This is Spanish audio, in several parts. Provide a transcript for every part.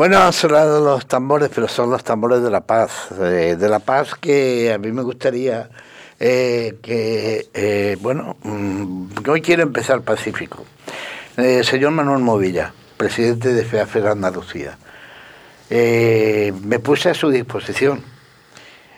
Bueno, han sonado los tambores, pero son los tambores de la paz, de la paz que a mí me gustaría eh, que, eh, bueno, mm, hoy quiero empezar pacífico. Eh, señor Manuel Movilla, presidente de FEAFER Andalucía, me puse a su disposición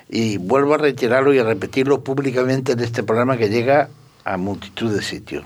y vuelvo a reiterarlo y a repetirlo públicamente en este programa que llega a multitud de sitios.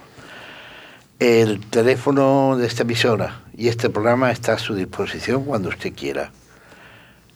El teléfono de esta emisora y este programa está a su disposición cuando usted quiera.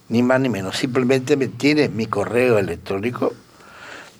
Ni más ni menos. Simplemente me tiene mi correo electrónico,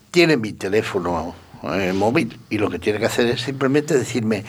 tiene mi teléfono eh, móvil y lo que tiene que hacer es simplemente decirme,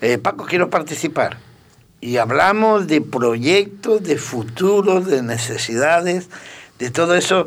eh, Paco, quiero participar. Y hablamos de proyectos, de futuros, de necesidades, de todo eso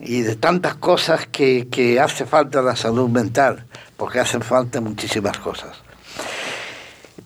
y de tantas cosas que, que hace falta la salud mental, porque hacen falta muchísimas cosas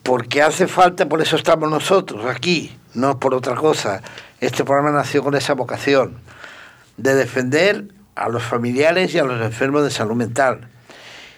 porque hace falta, por eso estamos nosotros aquí, no por otra cosa. Este programa nació con esa vocación de defender a los familiares y a los enfermos de salud mental.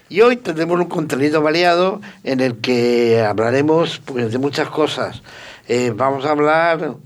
Y hoy tendremos un contenido variado en el que hablaremos pues, de muchas cosas. Eh, vamos a hablar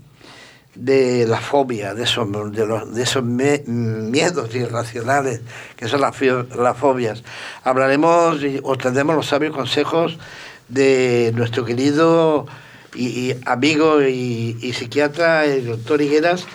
de la fobia, de esos, de, esos miedos irracionales que son las, las fobias. Hablaremos y os tendremos los sabios consejos de nuestro querido y, amigo y, psiquiatra, el doctor Higueras,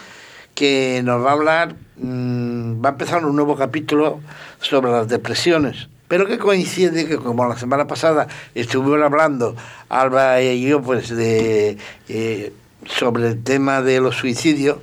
que nos va a hablar, mm, va a empezar un nuevo capítulo sobre las depresiones. Pero que coincide que como la semana pasada estuvimos hablando, Alba y yo, pues de eh, sobre el tema de los suicidios,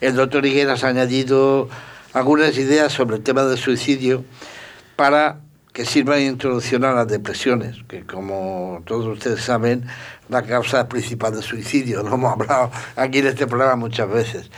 el doctor Higueras ha añadido algunas ideas sobre el tema del suicidio para que sirva de introducción a las depresiones, que como todos ustedes saben, la causa principal de suicidio. Hemos hablado aquí en este programa muchas veces.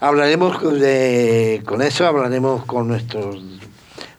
Hablaremos con eso, hablaremos con nuestros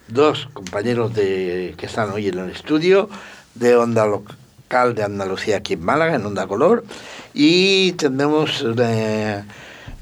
dos compañeros de, que están hoy en el estudio de Onda Local de Andalucía aquí en Málaga, en Onda Color, y tendremos una,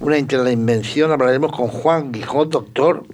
una intervención, hablaremos con Juan Guijón, doctor,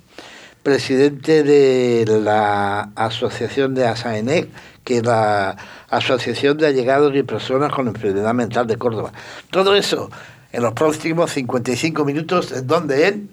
presidente de la Asociación de ASAENEC, que es la Asociación de Allegados y Personas con Enfermedad Mental de Córdoba. Todo eso en los próximos 55 minutos, ¿en dónde? En...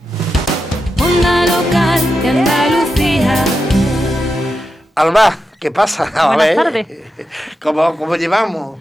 Onda local de Andalucía. Alba, ¿qué pasa? Buenas tardes. ¿Cómo, ¿Cómo llevamos?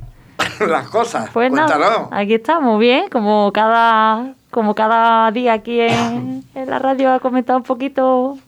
las cosas. Pues nada, aquí estamos bien, como cada como cada día aquí en, la radio ha comentado un poquito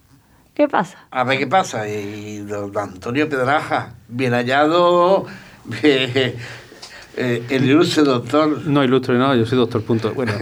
qué pasa. A ver qué pasa. Y don Antonio Pedraja, bien hallado, eh, el ilustre doctor. No, ilustre, no, yo soy doctor, punto. Bueno.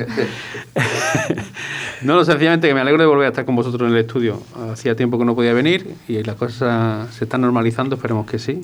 no, sencillamente que me alegro de volver a estar con vosotros en el estudio. Hacía tiempo que no podía venir y las cosas se están normalizando, esperemos que sí.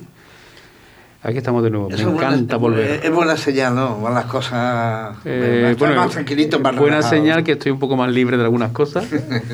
Aquí estamos de nuevo. Me encanta volver. Es buena señal, ¿no? Van las cosas eh, más tranquilitos, más Buena señal que estoy un poco más libre de algunas cosas.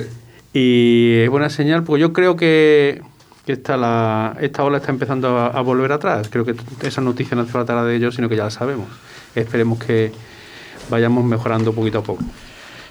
y es buena señal, porque yo creo que, esta, la, esta ola está empezando a, volver atrás. Creo que esa noticia no hace falta de ellos, sino que ya la sabemos. Esperemos que vayamos mejorando poquito a poco.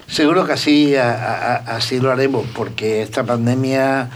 Seguro que así, así lo haremos, porque esta pandemia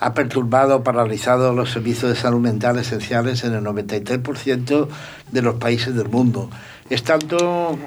ha perturbado, paralizado los servicios de salud mental esenciales en el 93% de los países del mundo. Es tanto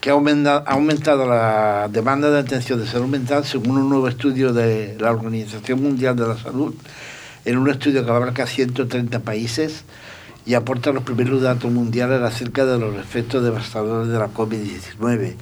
que ha aumentado, la demanda de atención de salud mental según un nuevo estudio de la Organización Mundial de la Salud, en un estudio que abarca 130 países y aporta los primeros datos mundiales acerca de los efectos devastadores de la COVID-19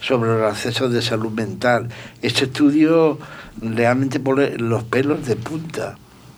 sobre el acceso de salud mental. Este estudio realmente pone los pelos de punta,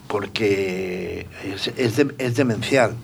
porque es, demencial.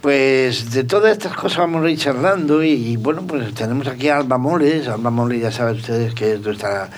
Pues de todas estas cosas vamos a ir charlando y, bueno, pues tenemos aquí a Alba Moles. Alba Moles ya saben ustedes que es nuestra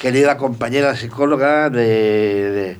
querida compañera psicóloga de,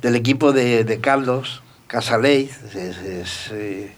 del equipo de, Carlos Casaley. Es, eh,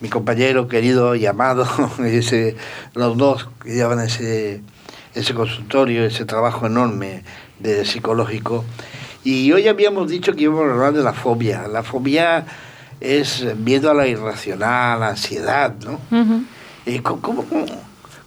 mi compañero querido y amado, ese, los dos que llevan ese ese consultorio, ese trabajo enorme de psicológico. Y hoy habíamos dicho que íbamos a hablar de la fobia. La fobia es miedo a la irracional, la ansiedad, ¿no?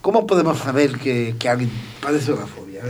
¿cómo, podemos saber que, alguien padece una fobia?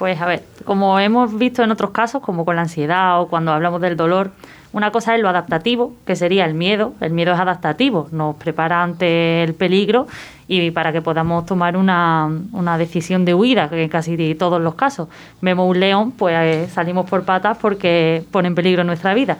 Pues a ver, como hemos visto en otros casos, como con la ansiedad o cuando hablamos del dolor, una cosa es lo adaptativo, que sería el miedo. El miedo es adaptativo, nos prepara ante el peligro y para que podamos tomar una, una decisión de huida, que en casi todos los casos. Vemos un león, pues eh, salimos por patas porque pone en peligro nuestra vida.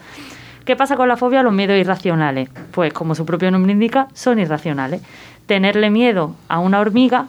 ¿Qué pasa con la fobia? Los miedos irracionales. Pues como su propio nombre indica, son irracionales. Tenerle miedo a una hormiga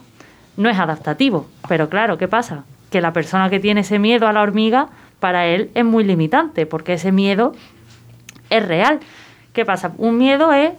no es adaptativo, pero claro, ¿qué pasa? Que la persona que tiene ese miedo a la hormiga, para él es muy limitante, porque ese miedo es real. ¿Qué pasa? Un miedo es,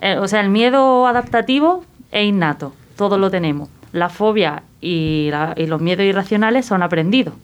eh, o sea, el miedo adaptativo es innato, todos lo tenemos. La fobia y, los miedos irracionales son aprendidos.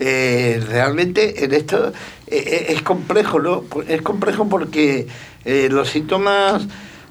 Eh, realmente en esto eh, es complejo, ¿no? Es complejo porque los síntomas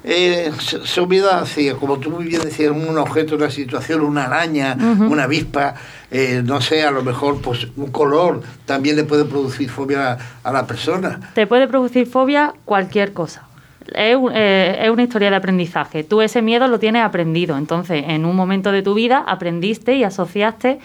eh, son así, como tú muy bien decías, un objeto, una situación, una araña, una avispa, eh, no sé, a lo mejor pues un color también le puede producir fobia a, la persona. Te puede producir fobia cualquier cosa. Es, eh, es, una historia de aprendizaje. Tú ese miedo lo tienes aprendido. Entonces, en un momento de tu vida aprendiste y asociaste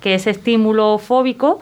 que ese estímulo fóbico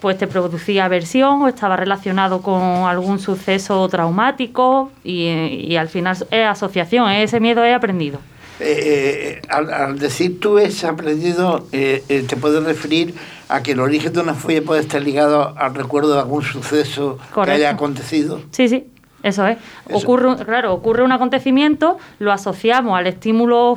pues te producía aversión o estaba relacionado con algún suceso traumático y, al final es asociación, ese miedo es aprendido. Eh, eh, al, decir tú es aprendido, eh, te puedes referir a que el origen de una fobia puede estar ligado al recuerdo de algún suceso que haya acontecido. Sí, sí, eso es. Ocurre, claro, ocurre un acontecimiento, lo asociamos al estímulo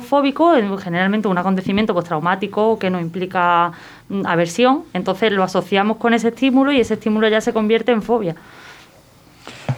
fóbico, generalmente un acontecimiento pues, traumático que nos implica mm, aversión, entonces lo asociamos con ese estímulo y ese estímulo ya se convierte en fobia.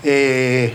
Eh,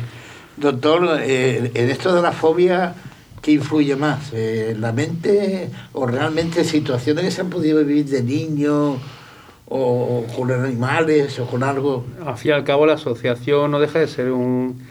doctor, eh, en esto de la fobia, ¿qué influye más? Eh, ¿La mente o realmente situaciones que se han podido vivir de niño? o con animales o con algo. Al fin y al cabo la asociación no deja de ser un,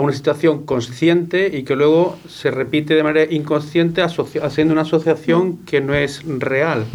una situación consciente y que luego se repite de manera inconsciente haciendo una asociación que no es real.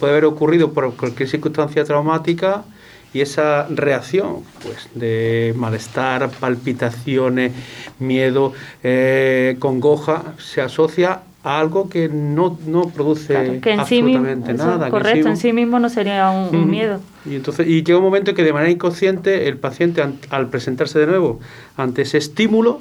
Puede haber ocurrido por cualquier circunstancia traumática y esa reacción pues, de malestar, palpitaciones, miedo, eh, congoja, se asocia algo que no, no produce absolutamente nada. correcto, en sí mismo no sería un, miedo. Y, entonces, y llega un momento que de manera inconsciente el paciente al presentarse de nuevo ante ese estímulo,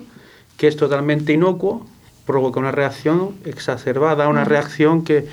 que es totalmente inocuo, provoca una reacción exacerbada, una reacción que,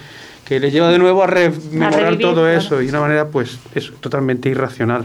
que, le lleva de nuevo a rememorar todo eso y de una manera pues es totalmente irracional.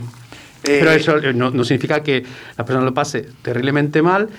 Eh, Pero eso eh, no, no significa que la persona lo pase terriblemente mal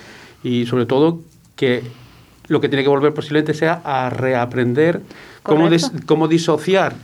y sobre todo que lo que tiene que volver posiblemente sea a reaprender cómo, cómo disociar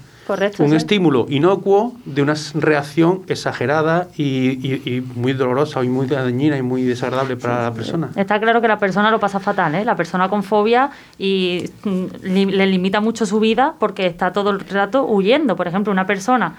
un estímulo inocuo de una reacción exagerada y, muy dolorosa y muy dañina y muy desagradable para la persona. Está claro que la persona lo pasa fatal, ¿eh? la persona con fobia y mm, le limita mucho su vida porque está todo el rato huyendo. Por ejemplo, una persona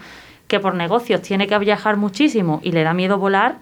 que por negocios tiene que viajar muchísimo y le da miedo volar,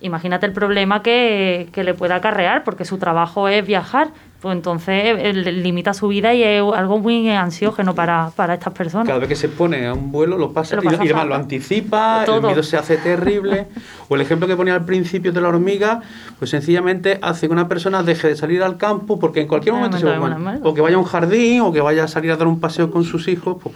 imagínate el problema que, que le puede acarrear porque su trabajo es viajar pues entonces limita su vida y es algo muy ansiógeno para, para estas personas. Cada vez que se pone a un vuelo lo pasa, y, además lo anticipa, el miedo se hace terrible. o el ejemplo que ponía al principio de la hormiga, pues sencillamente hace que una persona deje de salir al campo porque en cualquier momento, se va o que vaya a un jardín o que vaya a salir a dar un paseo con sus hijos, pues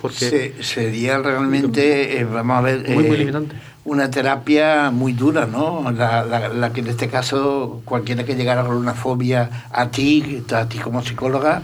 porque... sería realmente, eh, vamos a ver... Muy, muy eh, limitante una terapia muy dura, ¿no? La, la, que en este caso cualquiera que llegara con una fobia a ti, a ti como psicóloga,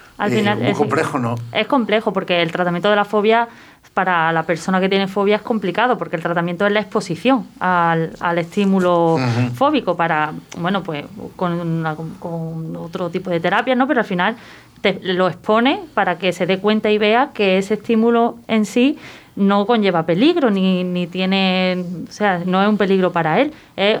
Al eh, final, es complejo, ¿no? Es complejo porque el tratamiento de la fobia para la persona que tiene fobia es complicado porque el tratamiento es la exposición al, al estímulo fóbico para, bueno, pues con, con, otro tipo de terapia, ¿no? Pero al final te lo expone para que se dé cuenta y vea que ese estímulo en sí no conlleva peligro, ni, ni tiene, o sea, no es un peligro para él, es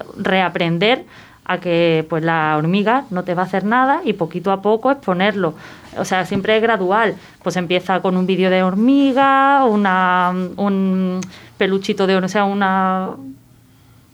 reaprender a que pues la hormiga no te va a hacer nada y poquito a poco exponerlo. O sea, siempre es gradual. Pues empieza con un vídeo de hormiga, una, un peluchito de, o sea, una,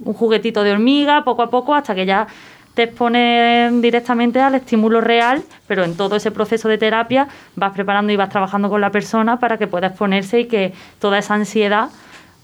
un juguetito de hormiga, poco a poco, hasta que ya te expones directamente al estímulo real, pero en todo ese proceso de terapia vas preparando y vas trabajando con la persona para que pueda exponerse y que toda esa ansiedad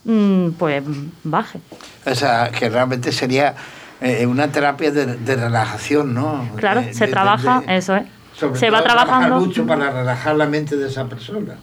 mm, pues baje. O sea, que realmente sería eh, una terapia de, relajación, ¿no? Claro, se trabaja, eso es. se va trabajando mucho para relajar la mente de esa persona.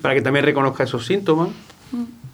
para que también reconozca esos síntomas,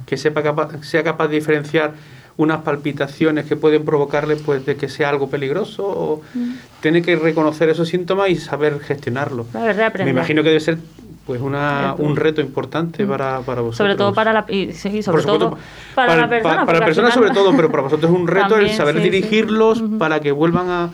que sepa sea capaz de diferenciar unas palpitaciones que pueden provocarle pues de que sea algo peligroso o tiene que reconocer esos síntomas y saber gestionarlo. Me imagino que debe ser pues una, un reto importante para, para vosotros. Sobre todo para la, sí, sobre todo para, la persona. Para, la persona sobre todo, pero para vosotros es un reto el saber dirigirlos para que vuelvan a,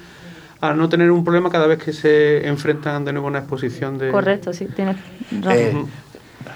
a, no tener un problema cada vez que se enfrentan de nuevo a una exposición de... Correcto, sí, tienes eh,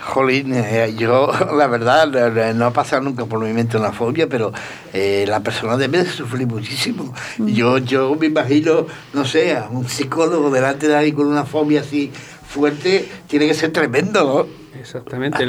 Jolín, eh, yo la verdad no he pasado nunca por movimiento de la fobia, pero eh, la persona debe sufrir muchísimo. Mm. Yo, yo me imagino, no sé, a un psicólogo delante de alguien con una fobia así fuerte, tiene que ser tremendo, ¿no? Exactamente.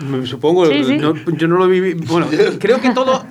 me supongo, yo no lo viví. Bueno, creo que todos,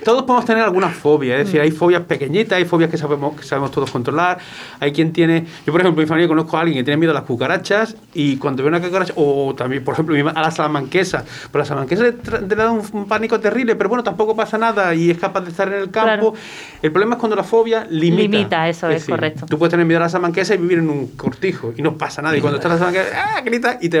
todos podemos tener alguna fobia. Es decir, hay fobias pequeñitas, hay fobias que sabemos, que sabemos todos controlar. Hay quien tiene. Yo, por ejemplo, en mi familia conozco a alguien que tiene miedo a las cucarachas y cuando ve una cucaracha, o también, por ejemplo, a la salamanquesa. Pero la salamanquesa le, da un, pánico terrible, pero bueno, tampoco pasa nada y es capaz de estar en el campo. El problema es cuando la fobia limita. Limita, eso es, correcto. Tú puedes tener miedo a la salamanquesa y vivir en un cortijo y no pasa nada. Y cuando estás en la salamanquesa, ¡ah! grita y te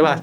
vas.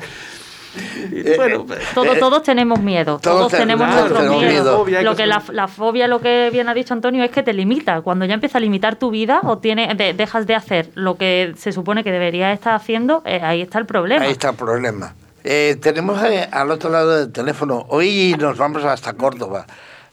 Eh, bueno, eh, todos, todos tenemos miedo, todos, tenemos nuestro miedo. Lo que la, fobia, lo que bien ha dicho Antonio, es que te limita. Cuando ya empieza a limitar tu vida o tiene, dejas de hacer lo que se supone que deberías estar haciendo, eh, ahí está el problema. Ahí está el problema. tenemos al otro lado del teléfono, hoy nos vamos hasta Córdoba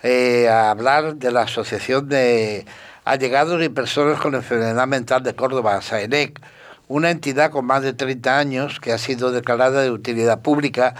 a hablar de la Asociación de Allegados y Personas con Enfermedad Mental de Córdoba, SAENEC una entidad con más de 30 años que ha sido declarada de utilidad pública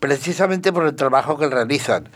precisamente por el trabajo que realizan.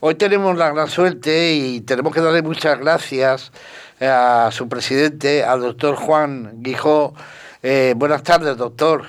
Hoy tenemos la gran suerte y tenemos que darle muchas gracias a su presidente, al doctor Juan Guijó. Eh, buenas tardes, doctor.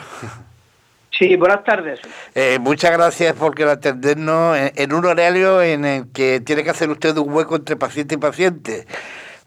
Sí, buenas tardes. Eh, muchas gracias por atendernos en, en, un horario en el que tiene que hacer usted un hueco entre paciente y paciente,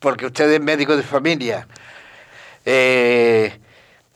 porque usted es médico de familia. Eh,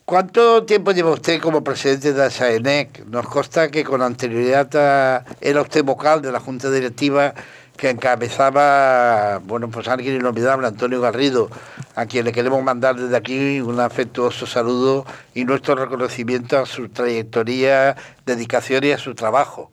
¿Cuánto tiempo lleva usted como presidente de SAENEC? Nos consta que con anterioridad era usted vocal de la Junta Directiva que encabezaba, bueno, pues alguien inolvidable, Antonio Garrido, a quien le queremos mandar desde aquí un afectuoso saludo y nuestro reconocimiento a su trayectoria, dedicación y a su trabajo.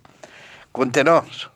Cuéntenos.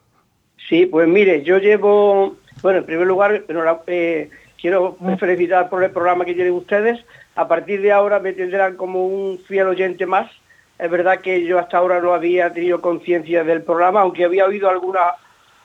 Sí, pues mire, yo llevo, bueno, en primer lugar, eh, quiero felicitar por el programa que tienen ustedes a partir de ahora me tendrán como un fiel oyente más. Es verdad que yo hasta ahora no había tenido conciencia del programa, aunque había oído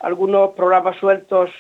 algunos programas sueltos,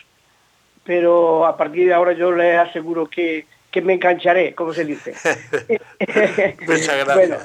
pero a partir de ahora yo les aseguro que, me engancharé, como se dice. Muchas gracias. Bueno,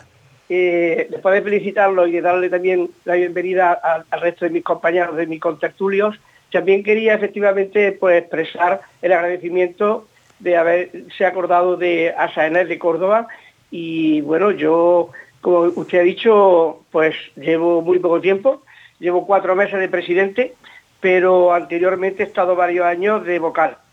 eh, después de felicitarlo y de darle también la bienvenida al, resto de mis compañeros, de mis contertulios, también quería efectivamente pues, expresar el agradecimiento de haberse acordado de Asaener de Córdoba y bueno, yo, como usted ha dicho, pues llevo muy poco tiempo, llevo cuatro meses de presidente, pero anteriormente he estado varios años de vocal.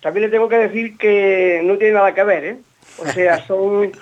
También le tengo que decir que no tiene nada que ver, ¿eh? O sea, son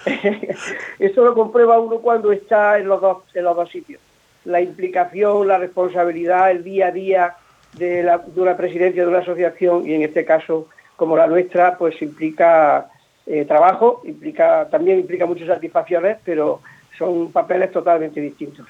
eso lo comprueba uno cuando está en los dos, en los dos sitios. La implicación, la responsabilidad, el día a día de, la, de una presidencia de una asociación y en este caso como la nuestra, pues implica eh, trabajo, implica también implica muchas satisfacciones, pero son papeles totalmente distintos.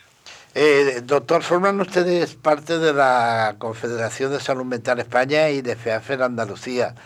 Eh, doctor, forman ustedes parte de la Confederación de Salud Mental España y de FEAFER Andalucía.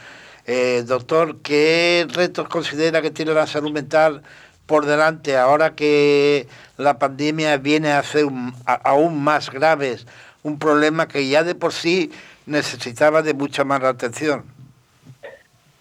Eh, doctor, ¿qué retos considera que tiene la salud mental por delante ahora que la pandemia viene a ser aún más graves, un problema que ya de por sí necesitaba de mucha más atención?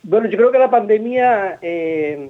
Bueno, yo creo que la pandemia, eh,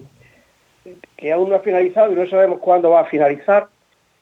que aún no ha finalizado y no sabemos cuándo va a finalizar,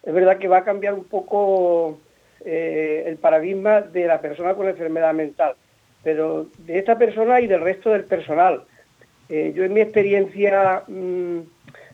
es verdad que va a cambiar un poco eh, el paradigma de la persona con enfermedad mental, pero de esta persona y del resto del personal. Eh, yo en mi experiencia mm,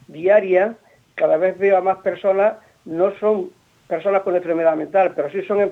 diaria, cada vez veo a más personas, no son personas con enfermedad mental, pero sí son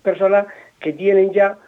personas que tienen ya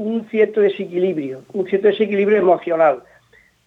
un cierto desequilibrio, un cierto desequilibrio emocional,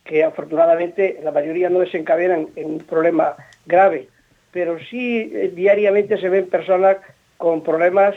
que afortunadamente la mayoría no desencadenan en un problema grave, pero sí eh, diariamente se ven personas con problemas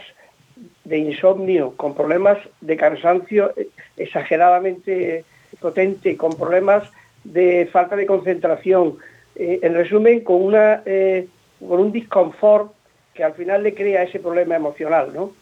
de insomnio, con problemas de cansancio eh, exageradamente potente, con problemas de falta de concentración, eh, en resumen, con, una, con un disconfort que al final le crea ese problema emocional, ¿no?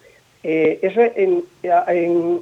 Eh, eso en,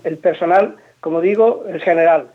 el personal, como digo, en general.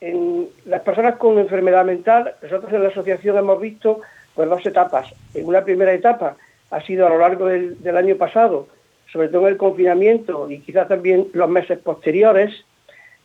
En las personas con enfermedad mental, nosotros en la asociación hemos visto pues, dos etapas. En una primera etapa ha sido a lo largo del, del año pasado, sobre todo en el confinamiento y quizás también los meses posteriores,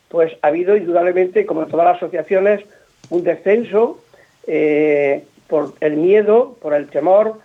pues ha habido indudablemente, como en todas las asociaciones, un descenso eh, por el miedo, por el temor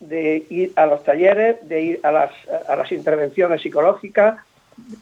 de ir a los talleres, de ir a las, a las intervenciones psicológicas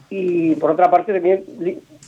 y por otra parte también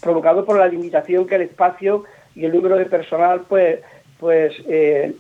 provocado por la limitación que el espacio y el número de personal pues, pues eh,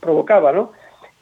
provocaba, ¿no?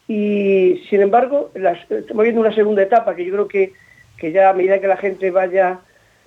Y sin embargo, estamos viendo una segunda etapa que yo creo que, que ya a medida que la gente vaya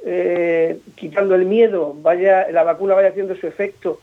eh, quitando el miedo, vaya la vacuna vaya haciendo su efecto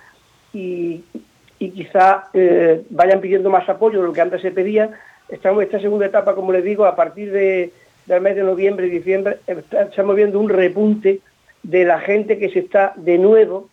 y, y quizá eh, vayan pidiendo más apoyo de lo que antes se pedía. Estamos en esta segunda etapa, como les digo, a partir de, del mes de noviembre y diciembre, estamos viendo un repunte de la gente que se está de nuevo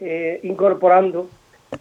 eh, incorporando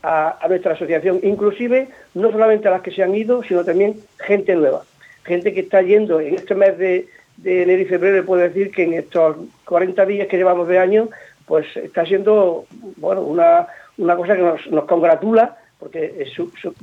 a, nuestra asociación, inclusive no solamente a las que se han ido, sino también gente nueva, gente que está yendo. En este mes de, de enero y febrero, puedo decir que en estos 40 días que llevamos de año, pues está siendo bueno una, una cosa que nos, nos congratula, porque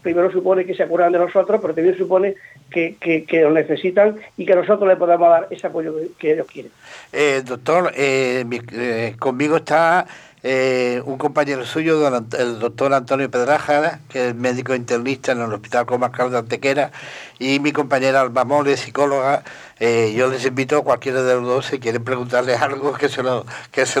primero supone que se acuerdan de nosotros, pero también supone que, que, lo necesitan y que nosotros le podamos dar ese apoyo que, ellos quieren. Eh, doctor, eh, eh, conmigo está un compañero suyo, el doctor Antonio Pedraja, que es médico internista en el Hospital Comarcal de Antequera, y mi compañera Alba Mole, psicóloga. yo les invito a cualquiera de los dos, si quieren preguntarles algo, que se lo, que se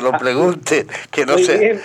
lo pregunten, que no sé.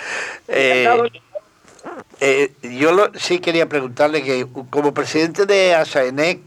Eh, yo sí quería preguntarle que como presidente de ASAENEC,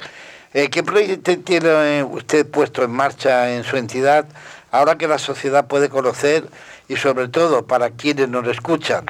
eh, ¿qué proyecto tiene usted puesto en marcha en su entidad ahora que la sociedad puede conocer y sobre todo para quienes nos escuchan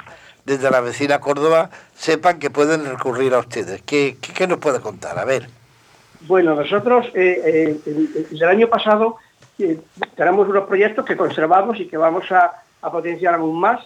desde la vecina Córdoba sepan que pueden recurrir a ustedes? ¿Qué, qué, nos puede contar? A ver. Bueno, nosotros eh, el año pasado tenemos unos proyectos que conservamos y que vamos a, a potenciar aún más.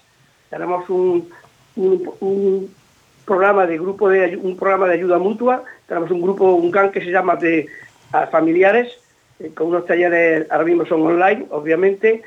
Tenemos un, un, programa de grupo de un programa de ayuda mutua. Tenemos un grupo, un GAN que se llama de familiares, eh, con unos talleres, ahora mismo son online, obviamente,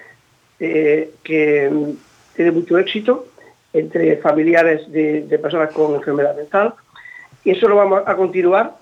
eh, que mm, tiene mucho éxito entre familiares de, personas con enfermedad mental. Y eso lo vamos a continuar.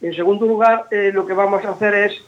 En segundo lugar, eh, lo que vamos a hacer es,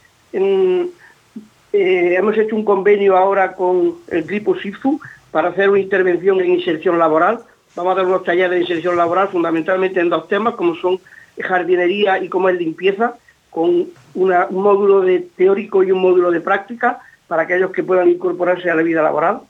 hemos hecho un convenio ahora con el Gripo SIFU para hacer una intervención en inserción laboral Vamos a dar unos talleres de inserción laboral fundamentalmente en dos temas, como son jardinería y como es limpieza, con un módulo de teórico y un módulo de práctica para aquellos que puedan incorporarse a la vida laboral.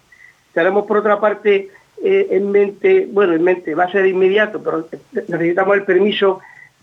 Tenemos por otra parte eh, en mente, bueno, en mente, va a ser inmediato, pero necesitamos el permiso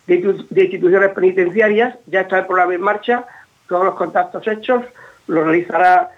de, instituciones penitenciarias, ya está el programa en marcha, todos los contactos hechos, lo realizará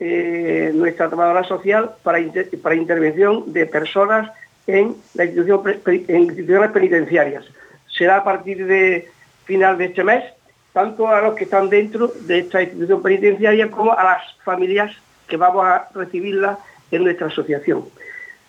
eh, nuestra tomadora social para intervención de personas en, la institución, en instituciones penitenciarias. Será a partir de final de este mes, tanto a los que están dentro de esta institución penitenciaria como a las familias que vamos a recibirla en nuestra asociación.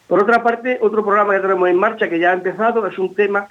Por otra parte, otro programa que tenemos en marcha, que ya ha empezado, es un tema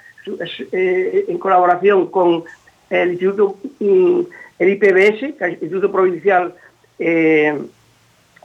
eh, en colaboración con el Instituto, mm, el IPBS, el Instituto Provincial eh,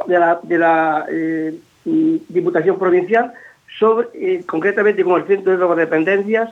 de la, de la eh, mm, Diputación Provincial, sobre, eh, concretamente con el Centro de Drogodependencias,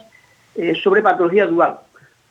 eh, sobre patología dual.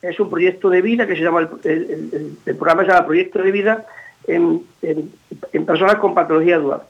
Es un proyecto de vida que se llama, el, programa se llama Proyecto de Vida en, personas con patología dual.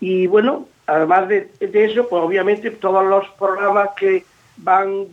Y bueno, además de, eso, pues obviamente todos los programas que van,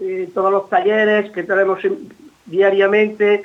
eh, todos los talleres que tenemos diariamente,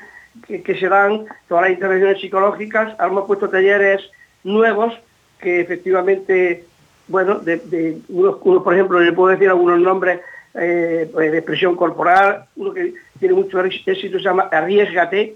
que, que, se dan, todas las intervenciones psicológicas, hemos puesto talleres nuevos que efectivamente bueno, de, de por ejemplo, le puedo decir algunos nombres eh, pues, de expresión corporal, uno que tiene mucho éxito se llama Arriesgate,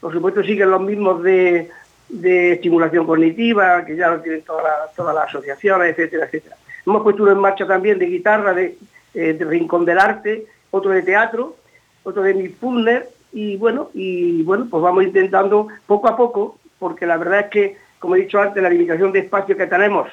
por supuesto siguen los mismos de, de estimulación cognitiva, que ya lo tienen todas las, todas las asociaciones, etcétera, etcétera. Hemos puesto uno en marcha también de guitarra, de, eh, Rincón del Arte, otro de teatro, otro de Midpulner, y bueno, y bueno, pues vamos intentando poco a poco, porque la verdad es que, como he dicho antes, la limitación de espacio que tenemos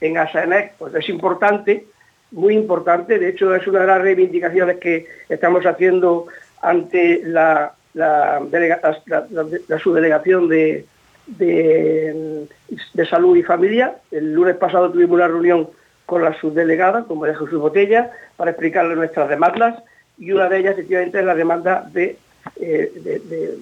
en ASAENEC pues es importante, muy importante, de hecho es una de las reivindicaciones que estamos haciendo ante la, la, la, subdelegación de, de, Salud y Familia. El lunes pasado tuvimos una reunión con la subdelegada, como de Jesús Botella, para explicarle nuestras demandas y una de ellas efectivamente es la demanda de, eh, de,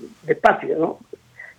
espacio. ¿no?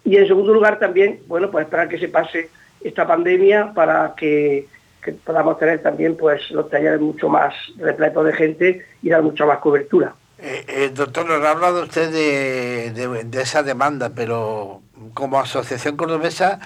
Y en segundo lugar también, bueno, pues esperar que se pase esta pandemia para que, podamos tener también pues los talleres mucho más repletos de gente y dar mucha más cobertura. Eh, eh, doctor, nos ha hablado usted de, esa demanda, pero como asociación cordobesa,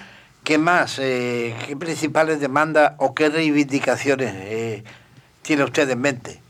¿qué más? Eh, ¿Qué principales demandas o qué reivindicaciones tiene usted en mente?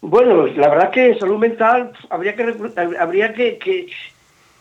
Bueno, la verdad es que salud mental habría que habría que, que,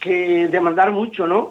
demandar mucho, ¿no?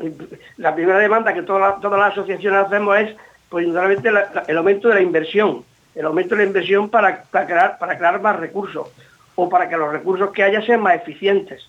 La primera demanda que todas las asociaciones hacemos es, pues, indudablemente, el aumento de la inversión, el aumento de la inversión para, crear, para crear más recursos o para que los recursos que haya sean más eficientes.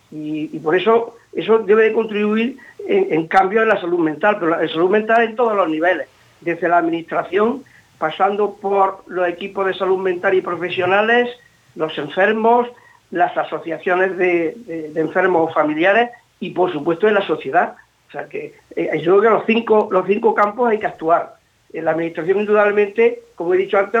Y, por eso eso debe de contribuir en, cambio en la salud mental, pero la salud mental en todos los niveles, desde la administración, pasando por los equipos de salud mental y profesionales, los enfermos, las asociaciones de, enfermos familiares y por supuesto en la sociedad. O sea que eh, yo creo que los cinco, los cinco campos hay que actuar. En la administración indudablemente, como he dicho antes,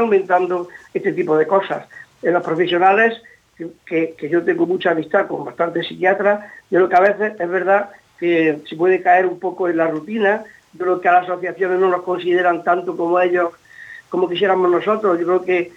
aumentando este tipo de cosas. En los profesionales, que, yo tengo mucha amistad con bastantes psiquiatras, yo creo que a veces es verdad que se puede caer un poco en la rutina, yo creo que a las asociaciones no nos consideran tanto como ellos, como quisiéramos nosotros, yo creo que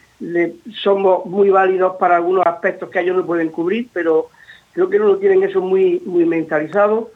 somos muy válidos para algunos aspectos que ellos no pueden cubrir, pero creo que no lo tienen eso muy, mentalizado.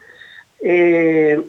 Eh,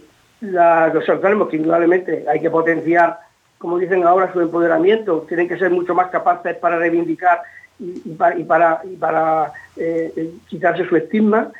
los enfermos, que indudablemente hay que potenciar, como dicen ahora, su empoderamiento, tienen que ser mucho más capaces para reivindicar y, para, para, eh, quitarse su estigma.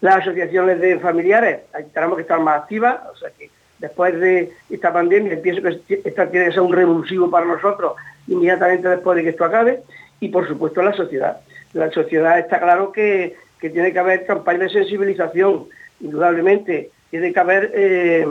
Las asociaciones de familiares tenemos que estar más activas, o sea que después de esta pandemia pienso que esta tiene que ser un revulsivo para nosotros inmediatamente después de que esto acabe, y por supuesto la sociedad. La sociedad está claro que, tiene que haber campañas de sensibilización, indudablemente, tiene que haber eh,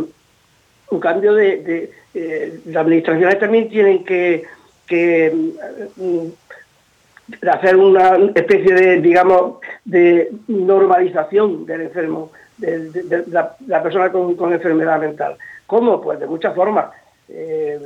un cambio de... Eh, las administraciones también tienen que, mm, hacer una especie de, digamos, de normalización del enfermo, de, la, persona con, enfermedad mental. ¿Cómo? Pues de muchas formas. Eh,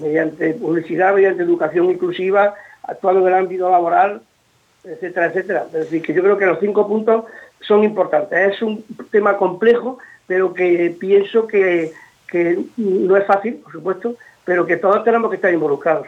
mediante publicidad, mediante educación inclusiva, actuando en el ámbito laboral, etcétera, etcétera. Es decir, que yo creo que los cinco puntos son importantes. Es un tema complejo, pero que pienso que, no es fácil, por supuesto, pero que todos tenemos que estar involucrados.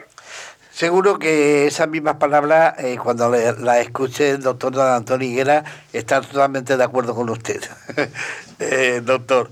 Seguro que esas mismas palabras, eh, cuando las escuche el doctor don Antonio Higuera, está totalmente de acuerdo con usted, eh, doctor.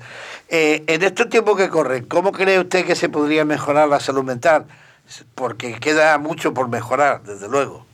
Eh, en este tiempo que corre, ¿cómo cree usted que se podría mejorar la salud mental? Porque queda mucho por mejorar, desde luego.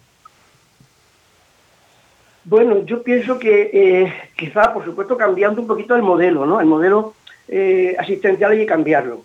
Bueno, yo pienso que eh, quizá, por supuesto, cambiando un poquito el modelo, ¿no? El modelo eh, asistencial hay que cambiarlo.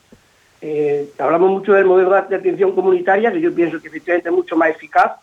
hablamos mucho del modelo de atención comunitaria, que yo pienso que efectivamente es mucho más eficaz,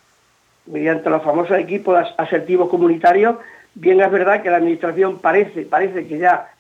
mediante los famosos equipos asertivos comunitarios. Bien es verdad que la Administración parece, parece que ya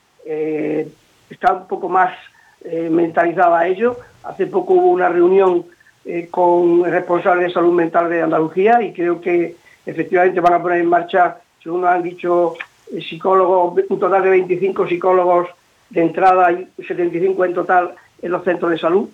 está un poco más eh, mentalizada a ello. Hace poco hubo una reunión eh, con el responsable de salud mental de Andalucía y creo que efectivamente van a poner en marcha, según nos han dicho eh, psicólogos, un total de 25 psicólogos de entrada y 75 en total en los centros de salud,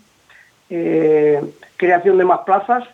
creación de más plazas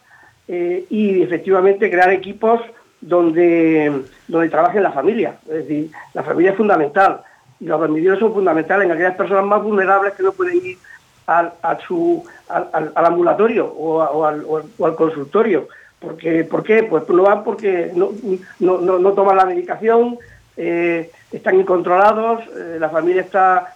y efectivamente crear equipos donde, donde trabaje la familia. Es decir, la familia es fundamental los remedios son fundamentales en aquellas personas más vulnerables que no pueden ir al, a su, al, ambulatorio o, al, al, consultorio. Porque, ¿Por qué? Pues no van porque no, no, no, toman la medicación, eh, están incontrolados, eh, la familia está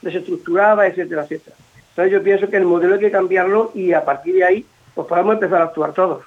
desestructurada, etcétera, etcétera. Entonces yo pienso que el modelo hay que cambiarlo y a partir de ahí pues podemos empezar a actuar todos.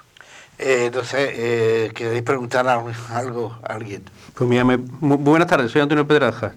Eh, no sé, eh, ¿queréis preguntar algo a alguien? Pues mira, muy buenas tardes, soy Antonio Pedraja.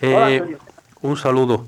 Eh, un saludo.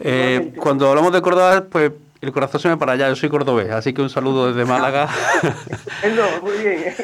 Eh, cuando hablamos de Córdoba, pues el corazón se me para allá. Yo soy cordobés, así que un saludo desde Málaga. muy bien.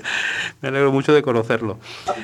me alegro mucho de conocerlo.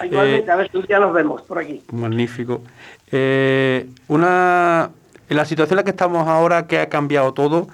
Igualmente, a ver si un día nos vemos por aquí. Magnífico. Eh, una, en la situación en la que estamos ahora, que ha cambiado todo,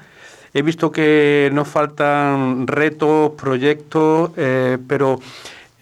he visto que nos faltan retos, proyectos, pero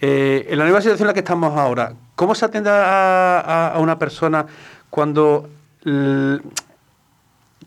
en la nueva situación en la que estamos ahora, ¿cómo se atiende a, una persona cuando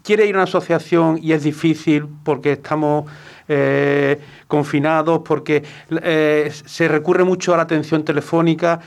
quiere ir a una asociación y es difícil porque estamos eh, confinados, porque eh, se recurre mucho a la atención telefónica?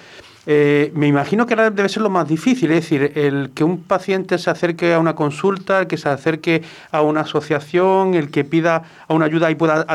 Eh, me imagino que debe ser lo más difícil, es decir, el que un paciente se acerque a una consulta, el que se acerque a una asociación, el que pida a una ayuda y pueda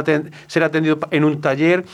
ser atendido en un taller.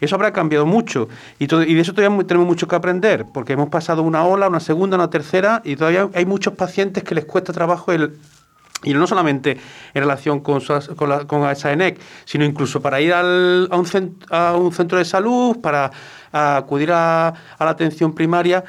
Eso habrá cambiado mucho y, y de eso todavía tenemos mucho que aprender, porque hemos pasado una ola, una segunda, una tercera y todavía hay muchos pacientes que les cuesta trabajo el, y no solamente en relación con, con, la, con ENEC, sino incluso para ir al, a, un a, un centro de salud, para acudir a, la atención primaria.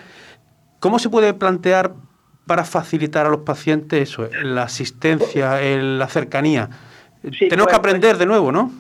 ¿Cómo se puede plantear para facilitar a los pacientes eso, la asistencia, la cercanía? tenemos que pues, aprender de nuevo, ¿no?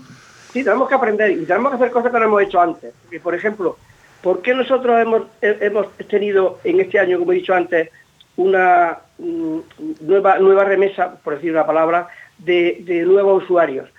Sí, tenemos que aprender y tenemos que hacer cosas que no hemos hecho antes. por ejemplo, ¿por qué nosotros hemos, hemos tenido en este año, como he dicho antes, una mm, nueva, nueva remesa, por decir una palabra, de, de nuevos usuarios?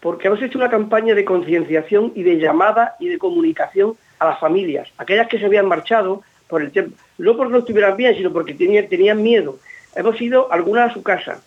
Porque hemos hecho una campaña de concienciación y de llamada y de comunicación a las familias, aquellas que se habían marchado por el tiempo, no porque no estuvieran bien, sino porque tenían, tenían miedo. Hemos ido algunas a su casa,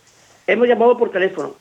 hemos llamado por teléfono,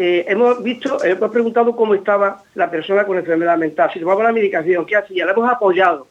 eh, hemos visto, hemos preguntado cómo estaba la persona con enfermedad mental, si tomaba la medicación, qué hacía, la hemos apoyado.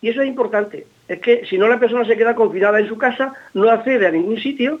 Y eso es importante, es que si no la persona se queda confinada en su casa, no accede a ningún sitio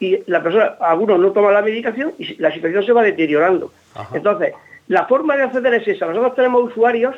y la persona, algunos no toman la medicación y la situación se va deteriorando. Entonces, la forma de acceder es esa. Nosotros tenemos usuarios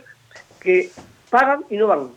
que pagan y no van.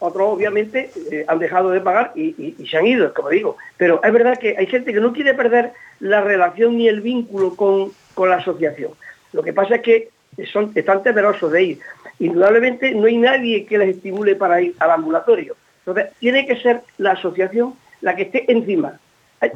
Otros obviamente eh, han dejado de pagar y, se han ido, como digo. Pero es verdad que hay gente que no quiere perder la relación ni el vínculo con, la asociación. Lo que pasa es que son, están temerosos de ir. Indudablemente no hay nadie que les estimule para ir al ambulatorio. Entonces, tiene que ser la asociación la que esté encima,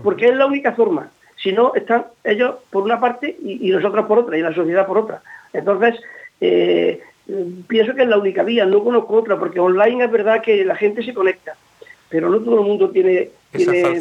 porque es la única forma. Si no, están ellos por una parte y, nosotros por otra, y la sociedad por otra. Entonces, eh, pienso que es la única vía, no conozco otra, porque online es verdad que la gente se conecta, pero no todo el mundo tiene, tiene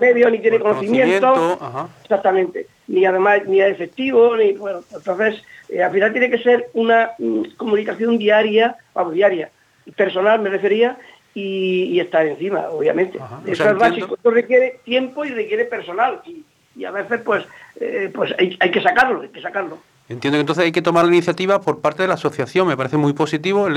medio, ni tiene conocimiento, exactamente, ni además ni es efectivo, ni bueno, entonces eh, al final tiene que ser una mm, comunicación diaria, vamos, diaria, personal me refería, y, estar encima, obviamente. Eso es básico, esto requiere tiempo y requiere personal, y, a veces pues, eh, pues hay, hay que sacarlo, hay que sacarlo. Entiendo que entonces hay que tomar la iniciativa por parte de la asociación, me parece muy positivo el,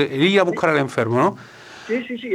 ir a buscar al enfermo, ¿no? Sí, sí, sí,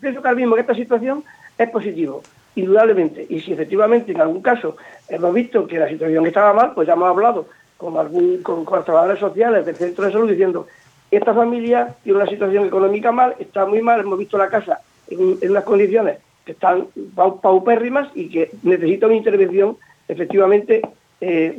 pienso que ahora mismo en esta situación es positivo, indudablemente, y si efectivamente en algún caso hemos visto que la situación estaba mal, pues ya hemos hablado con, algún, con, los trabajadores sociales del centro de salud diciendo, esta familia tiene una situación económica mal, está muy mal, hemos visto la casa en, unas condiciones que están paupérrimas y que necesita una intervención efectivamente eh,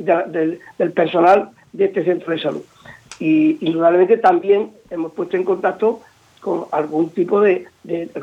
del personal de este centro de salud. Y indudablemente también hemos puesto en contacto con algún tipo de,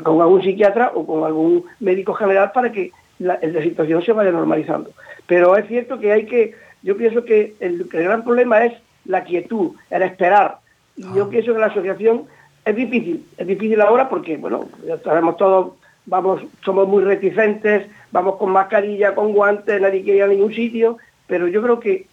con algún psiquiatra o con algún médico general para que la, situación se vaya normalizando. Pero es cierto que hay que, yo pienso que el, gran problema es la quietud, el esperar. Y yo ah. pienso que la asociación es difícil, es difícil ahora porque, bueno, ya sabemos todos, vamos, somos muy reticentes, vamos con mascarilla, con guantes, nadie quiere ir a ningún sitio, pero yo creo que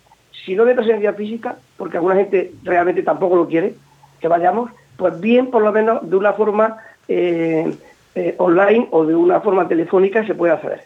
si no de presencia física, porque alguna gente realmente tampoco lo quiere, que vayamos, pues bien, por lo menos de una forma eh, eh, online o de una forma telefónica se puede hacer.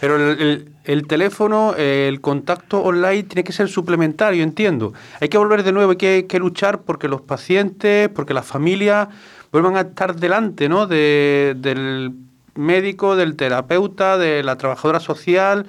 Pero el, teléfono, el contacto online tiene que ser suplementario, entiendo. Hay que volver de nuevo, hay que, que luchar porque los pacientes, porque las familias vuelvan a estar delante ¿no? de, del médico, del terapeuta, de la trabajadora social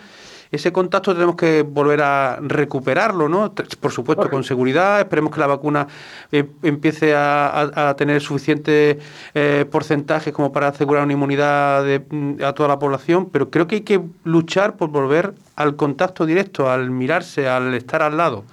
ese contacto tenemos que volver a recuperarlo, ¿no? Por supuesto, con seguridad. Esperemos que la vacuna eh, empiece a, tener suficiente eh, porcentaje como para asegurar una inmunidad mm, a toda la población, pero creo que hay que luchar por volver al contacto directo, al mirarse, al estar al lado.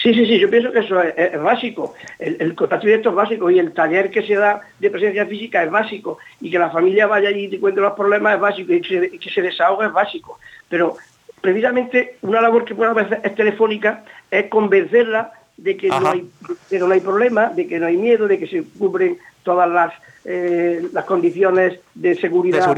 Sí, sí, sí, yo pienso que eso es, básico. El, contacto directo es básico y el taller que se da de presencia física es básico. Y que la familia vaya allí y te cuente los problemas es básico y que se, que se desahogue es básico. Pero precisamente una labor que puede hacer es telefónica es convencerla de que no hay no hay problema, de que no hay miedo, de que se cubren todas las, eh, las condiciones de seguridad,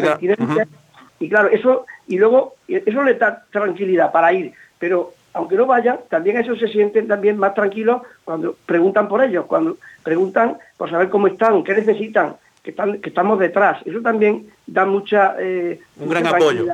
y claro, eso y luego eso le da tranquilidad para ir, pero aunque no vayan, también eso se sienten también más tranquilos cuando preguntan por ellos, cuando preguntan por saber cómo están, qué necesitan, que, estamos detrás. Eso también da mucha... Eh, Un gran apoyo.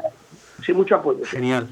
Sí, mucho apoyo. Genial.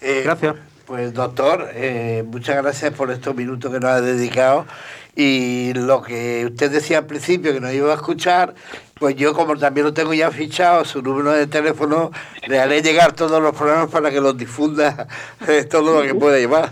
Eh, gracias. Pues doctor, eh, muchas gracias por estos minutos que nos ha dedicado y lo que usted decía al principio que nos iba a escuchar, pues yo como también lo tengo ya fichado, su número de teléfono, le haré llegar todos los programas para que los difunda todo lo que pueda llevar.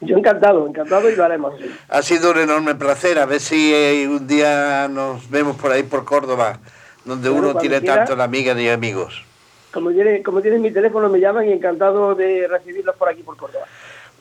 Yo encantado, encantado y lo haremos. Ha sido un enorme placer, a ver si eh, un día nos vemos por ahí por Córdoba, donde uno tiene tanto la amiga y amigos. Como tienen, como tienen mi teléfono, me llaman y encantado de recibirlos por aquí por Córdoba.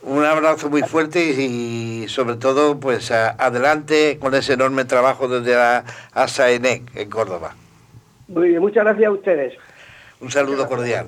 Un abrazo muy fuerte y, sobre todo, pues adelante con ese enorme trabajo desde la ASAENEC en Córdoba. Muy bien, muchas gracias a ustedes. Un saludo cordial.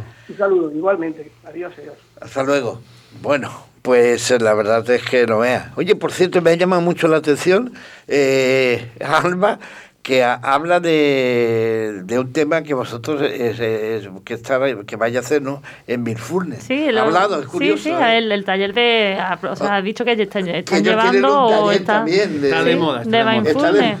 Un saludo, igualmente. Adiós, adiós. Hasta luego. Bueno, pues la verdad es que no vea. Oye, por cierto, me ha llamado mucho la atención, eh, Alba, que habla de, de, un tema que vosotros que está, que vaya a hacer ¿no? en Milfurnes. Sí, ha hablado, es curioso. Sí, sí, ¿eh? el, el, taller de o sea, ha dicho que están, están llevando o está, de, está de moda, de, mindfulness.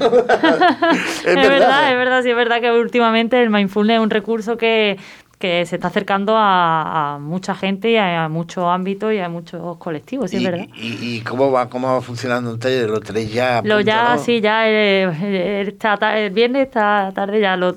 es, verdad, es verdad, sí es verdad que últimamente el mindfulness es un recurso que que se está acercando a, mucha gente y a, muchos ámbitos y a muchos colectivos, sí, es verdad. Y, cómo va cómo va funcionando el taller? ¿Lo tenéis ya? Lo ya, sí, ya eh, eh, el, viernes, esta tarde ya lo,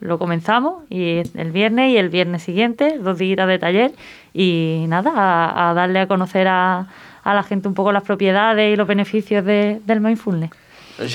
lo, comenzamos, y el viernes y el viernes siguiente, dos días de taller, y nada, a, darle a conocer a, a, la gente un poco las propiedades y los beneficios de, del mindfulness. ¿Por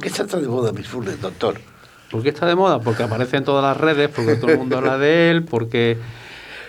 qué está tan de moda mindfulness, doctor? ¿Por qué está de moda? Porque aparece en todas las redes, porque todo el mundo habla de él, porque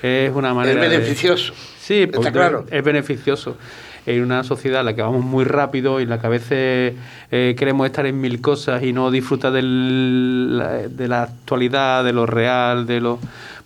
es una manera. Es beneficioso. Sí, porque claro. es beneficioso. En una sociedad en la que vamos muy rápido y en la que a veces eh, queremos estar en mil cosas y no disfrutar del, de la actualidad, de lo real, de lo.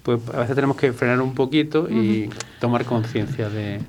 Pues a veces tenemos que frenar un poquito y tomar conciencia de,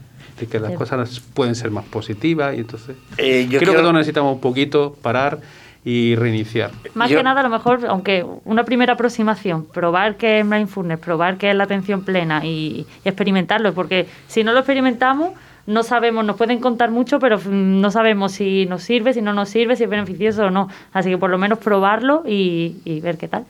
que las cosas pueden ser más positivas y entonces eh, creo, creo que todos necesitamos un poquito parar y reiniciar. Más que nada, a lo mejor, aunque una primera aproximación, probar qué es mindfulness, probar qué es la atención plena y, experimentarlo, porque si no lo experimentamos, no sabemos, nos pueden contar mucho, pero no sabemos si nos sirve, si no nos sirve, si es beneficioso o no. Así que por lo menos probarlo y, ver qué tal.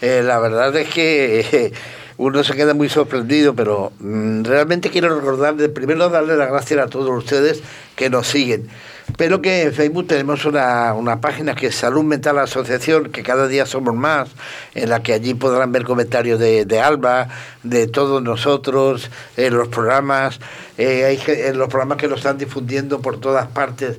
Eh, la verdad es que uno se queda muy sorprendido, pero mm, realmente quiero recordar, primero darle las gracias a todos ustedes que nos siguen. Pero que en Facebook tenemos una, página que es Salud Mental Asociación, que cada día somos más, en la que allí podrán ver comentarios de, Alba, de todos nosotros, en los programas, eh, hay, en los programas que lo están difundiendo por todas partes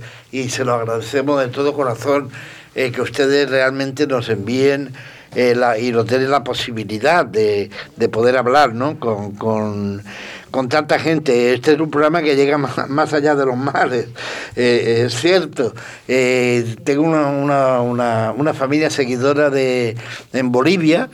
y se lo agradecemos de todo corazón eh, que ustedes realmente nos envíen eh, y nos den la posibilidad de, de poder hablar ¿no? con, con con tanta gente. Este es un programa que llega más, allá de los mares, eh, es cierto. Eh, tengo una, una, una, familia seguidora de, en Bolivia.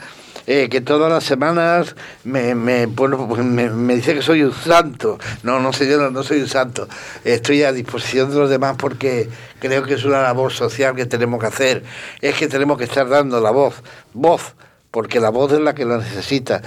Eh, que todas las semanas me, me, me, dice que soy un santo. No, no soy yo, no soy un santo. Estoy a disposición de los demás porque creo que es una labor social que tenemos que hacer. Es que tenemos que estar dando la voz, voz, porque la voz es la que la necesita.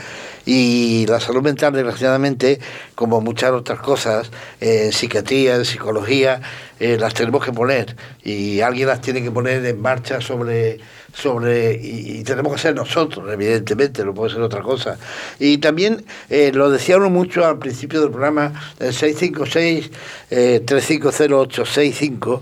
Y la salud mental, desgraciadamente, como muchas otras cosas, eh, en psiquiatría, en psicología, eh, las tenemos que poner. Y alguien las tiene que poner en marcha sobre sobre y, tenemos que ser nosotros, evidentemente, no puede ser otra cosa. Y también eh, lo decía uno mucho al principio del programa, el 656-350-865,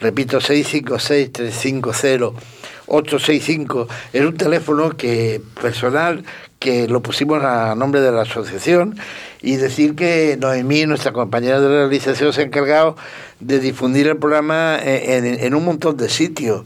repito, 656-350-865, es un teléfono que personal que lo pusimos a nombre de la asociación y decir que Noemí, nuestra compañera de realización, se ha encargado de difundir el programa en, un montón de sitios.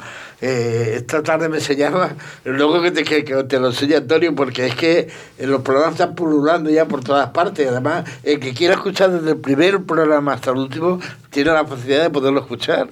Eh, esta tarde me enseñaba, luego que te, que, te lo enseña Antonio, porque es que los programas están pululando ya por todas partes. Además, el que quiera escuchar desde el primer programa hasta el último, tiene la posibilidad de poderlo escuchar.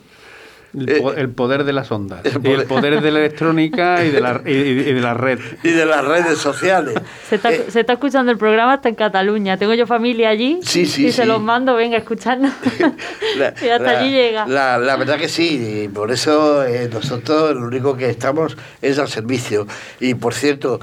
Eh, el, poder de las ondas. El poder, y el poder de la electrónica y de la, y, de la red. Y de las redes sociales. Se está, eh, se está, escuchando el programa hasta en Cataluña. Tengo yo familia allí y se los mando, venga, escuchando. y hasta allí llega. La, la, verdad que sí. Y por eso eh, nosotros lo único que estamos es al servicio. Y por cierto,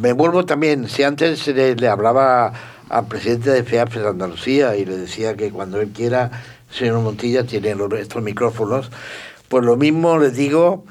me vuelvo también, si antes le, hablaba al presidente de FEAP de Andalucía y le decía que cuando él quiera señor Montilla tiene estos micrófonos, Pues lo mismo les digo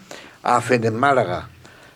a Fenes Málaga.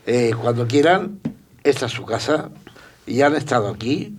Eh, cuando quieran, esta es su casa y han estado aquí.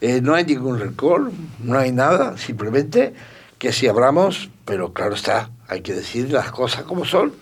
Eh, no hay ningún rencor, no hay nada, simplemente que si hablamos, pero claro está, hay que decir las cosas como son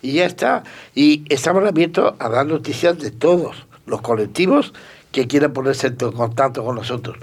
y ya está. Y estamos abiertos a dar noticias de todos los colectivos que quieran ponerse en contacto con nosotros.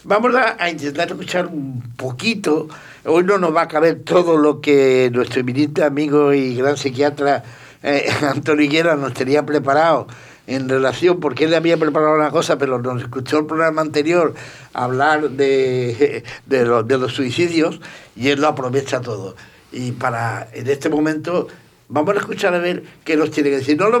Vamos a, intentar escuchar un poquito. Hoy no nos va a caber todo lo que nuestro eminente amigo y gran psiquiatra eh, Antonio Higuera nos tenía preparado en relación, porque él había preparado una cosa, pero nos escuchó el programa anterior hablar de, de, los, de los suicidios y él lo aprovecha todo. Y para, en este momento, vamos a escuchar a ver qué nos tiene que decir. No lo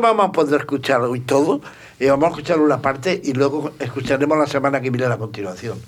vamos a poder escuchar hoy todo, y eh, vamos a escuchar una parte y luego escucharemos la semana que viene a continuación.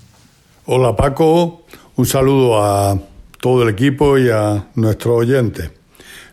Hola Paco, un saludo a todo el equipo y a nuestros oyentes.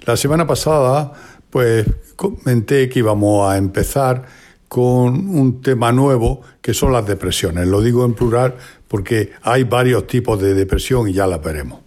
La semana pasada pues comenté que íbamos a empezar con un tema nuevo que son las depresiones. Lo digo en plural porque hay varios tipos de depresión y ya las veremos.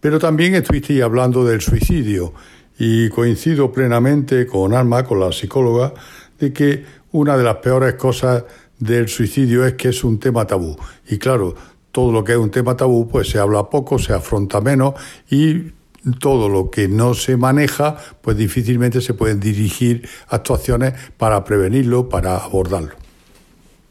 Pero también estuviste hablando del suicidio y coincido plenamente con Alma, con la psicóloga, de que una de las peores cosas del suicidio es que es un tema tabú. Y claro, todo lo que es un tema tabú, pues se habla poco, se afronta menos y todo lo que no se maneja, pues difícilmente se pueden dirigir actuaciones para prevenirlo, para abordarlo.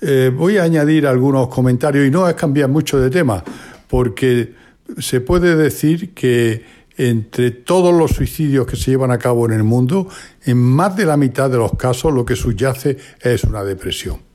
Eh, voy a añadir algunos comentarios y no es cambiar mucho de tema, porque se puede decir que entre todos los suicidios que se llevan a cabo en el mundo, en más de la mitad de los casos lo que subyace es una depresión.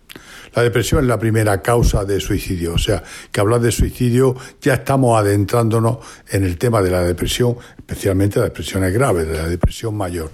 La depresión es la primera causa de suicidio, o sea, que hablar de suicidio ya estamos adentrándonos en el tema de la depresión, especialmente de depresiones graves, de la depresión mayor.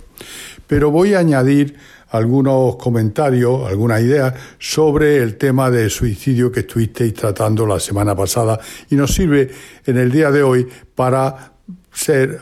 Pero voy a añadir algunos comentarios, algunas ideas sobre el tema de suicidio que estuvisteis tratando la semana pasada y nos sirve en el día de hoy para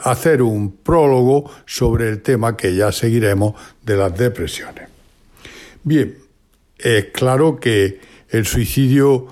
hacer un prólogo sobre el tema que ya seguiremos de las depresiones. Bien, es claro que el suicidio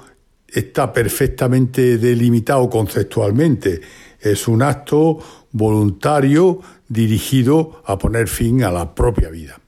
está perfectamente delimitado conceptualmente. Es un acto voluntario dirigido a poner fin a la propia vida.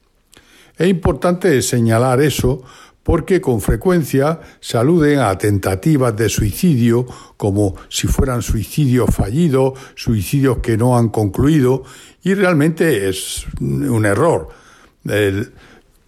Es importante señalar eso porque con frecuencia se aluden a tentativas de suicidio como si fueran suicidios fallidos, suicidios que no han concluido, y realmente es un error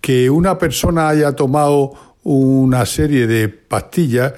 que una persona haya tomado una serie de pastillas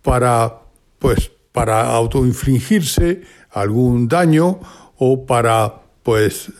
para, pues, para autoinfligirse algún daño o para, pues,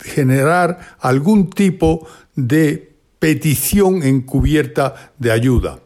generar algún tipo de petición encubierta de ayuda.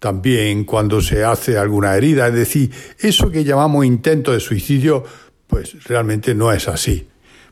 También cuando se hace alguna herida, es decir, eso que llamamos intento de suicidio, pues realmente no es así.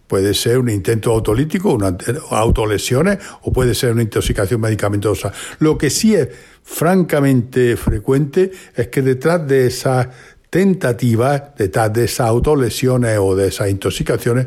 Puede ser un intento autolítico, una autolesiones o puede ser una intoxicación medicamentosa. Lo que sí es francamente frecuente es que detrás de esas tentativas, detrás de esas autolesiones o de esas intoxicaciones,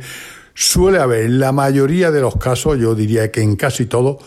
suele haber en la mayoría de los casos, yo diría que en casi todos,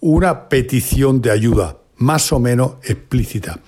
una petición de ayuda más o menos explícita.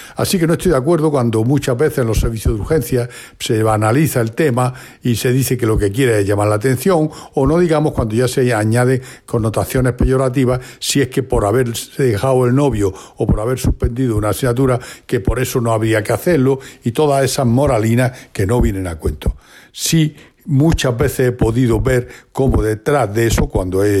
Así que no estoy de acuerdo cuando muchas veces en los servicios de urgencia se analiza el tema y se dice que lo que quiere es llamar la atención, o no digamos cuando ya se añade connotaciones peyorativas, si es que por haber dejado el novio o por haber suspendido una asignatura, que por eso no habría que hacerlo, y todas esas moralinas que no vienen a cuento. Sí muchas veces he podido ver cómo detrás de eso, cuando he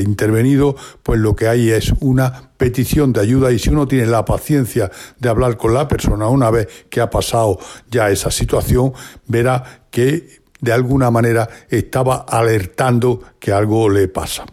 intervenido, pues lo que hay es una petición de ayuda y si uno tiene la paciencia de hablar con la persona una vez que ha pasado ya esa situación, verá que de alguna manera estaba alertando que algo le pasa.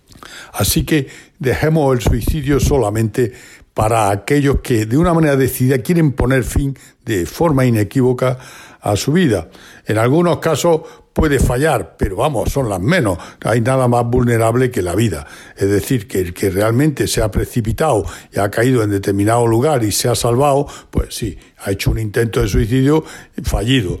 Así que dejemos el suicidio solamente para aquellos que de una manera decidida quieren poner fin de forma inequívoca a su vida. En algunos casos puede fallar, pero vamos, son las menos. Hay nada más vulnerable que la vida. Es decir, que el que realmente se ha precipitado y ha caído en determinado lugar y se ha salvado, pues sí, ha hecho un intento de suicidio fallido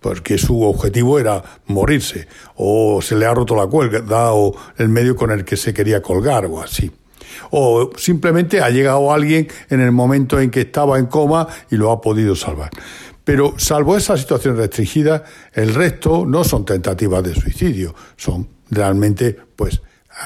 porque su objetivo era morirse, o se le ha roto la cuerda, o el medio con el que se quería colgar, o así. O simplemente ha llegado alguien en el momento en que estaba en coma y lo ha podido salvar. Pero salvo esa situación restringida, el resto no son tentativas de suicidio, son realmente pues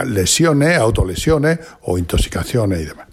lesiones, autolesiones o intoxicaciones y demás.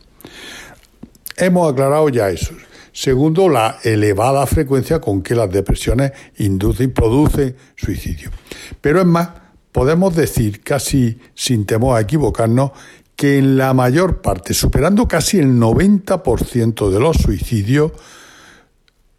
Hemos aclarado ya eso. Segundo, la elevada frecuencia con que las depresiones inducen y producen suicidio. Pero es más, podemos decir, casi sin temor a equivocarnos, que en la mayor parte, superando casi el 90% de los suicidios,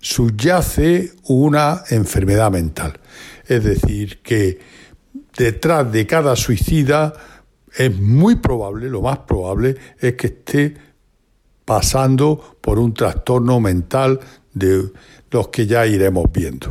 subyace una enfermedad mental. Es decir, que detrás de cada suicida es muy probable, lo más probable, es que esté pasando por un trastorno mental de los que ya iremos viendo.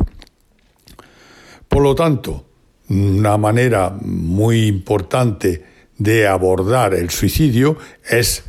Por lo tanto, una manera muy importante de abordar el suicidio es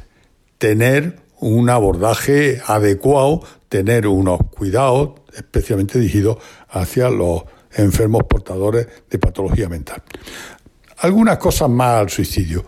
tener un abordaje adecuado, tener unos cuidados especialmente dirigidos hacia los enfermos portadores de patología mental. Algunas cosas más al suicidio.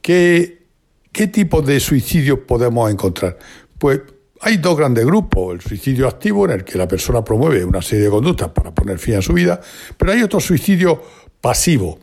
¿Qué, qué tipo de suicidio podemos encontrar? Pues hay dos grandes grupos, el suicidio activo, en el que la persona promueve una serie de conductas para poner fin a su vida, pero hay otro suicidio pasivo,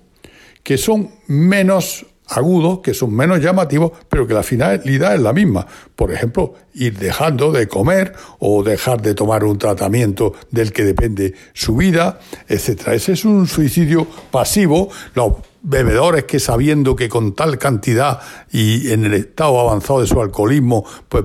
que son menos agudos, que son menos llamativos, pero que la finalidad es la misma. Por ejemplo, ir dejando de comer o dejar de tomar un tratamiento del que depende su vida, etc. Ese es un suicidio pasivo. Los bebedores que sabiendo que con tal cantidad y en el estado avanzado de su alcoholismo, pues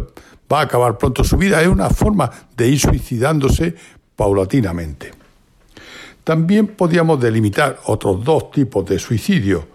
va a acabar pronto su vida, es una forma de ir suicidándose paulatinamente. También podríamos delimitar otros dos tipos de suicidio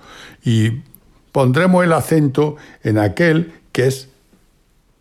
y pondremos el acento en aquel que es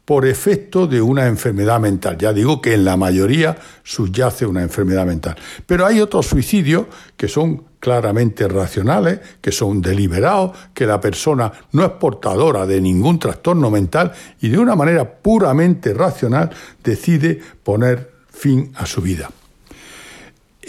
por efecto de una enfermedad mental. Ya digo que en la mayoría subyace una enfermedad mental. Pero hay otros suicidios que son claramente racionales, que son deliberados, que la persona no es portadora de ningún trastorno mental y de una manera puramente racional decide poner fin a su vida.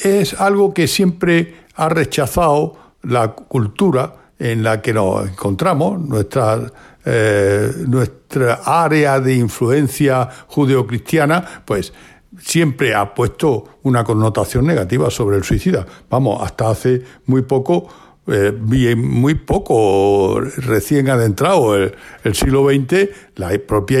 Es algo que siempre ha rechazado la cultura en la que nos encontramos, nuestra eh, nuestra área de influencia judeocristiana, pues siempre ha puesto una connotación negativa sobre el suicida. Vamos, hasta hace muy poco, eh, muy poco recién adentrado el, el siglo XX, la propia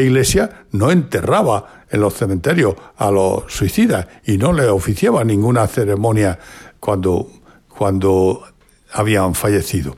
Iglesia no enterraba en los cementerios a los suicidas y no le oficiaba ninguna ceremonia cuando, cuando habían fallecido.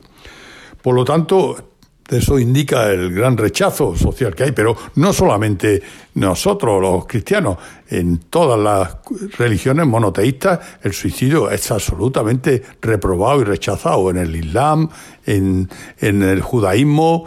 Por lo tanto, eso indica el gran rechazo social que hay, pero no solamente nosotros, los cristianos, en todas las religiones monoteístas el suicidio es absolutamente reprobado y rechazado, en el Islam, en, el judaísmo.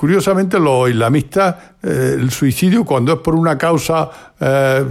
Curiosamente, los islamistas, eh, el suicidio, cuando es por una causa, eh,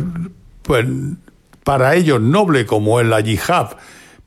pues para ellos noble como es la yihad,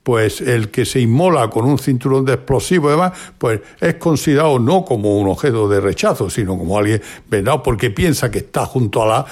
pues el que se inmola con un cinturón de explosivo y demás, pues es considerado no como un objeto de rechazo, sino como alguien vendado porque piensa que está junto a la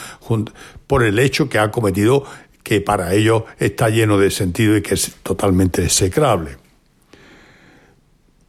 por el hecho que ha cometido que para ellos está lleno de sentido y que es totalmente execrable.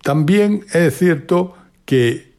También es cierto que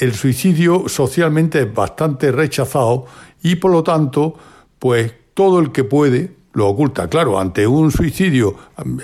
el suicidio socialmente es bastante rechazado y por lo tanto, pues todo el que puede, lo oculta. Claro, ante un suicidio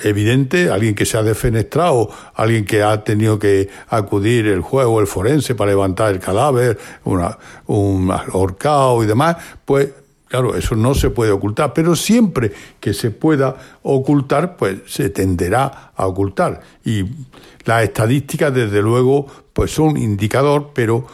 evidente, alguien que se ha defenestrado, alguien que ha tenido que acudir el juego, el forense para levantar el cadáver, una, un ahorcado y demás, pues Claro, eso no se puede ocultar, pero siempre que se pueda ocultar, pues se tenderá a ocultar. Y las estadísticas, desde luego, pues son indicador, pero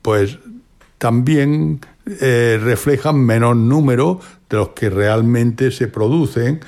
pues también eh, reflejan menos número de los que realmente se producen.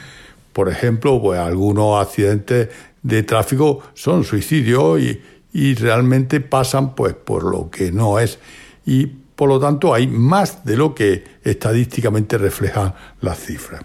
Por ejemplo, pues algunos accidentes de tráfico son suicidios y, y realmente pasan pues por lo que no es. Y por lo tanto hay más de lo que estadísticamente reflejan las cifras.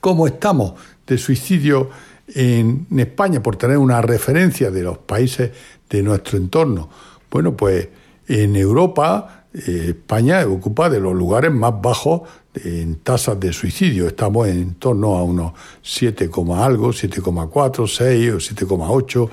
¿Cómo estamos de suicidio en España, por tener una referencia de los países de nuestro entorno? Bueno, pues en Europa eh, España ocupa de los lugares más bajos en tasas de suicidio. Estamos en torno a unos 7, algo, 7,4, 6 o 7,8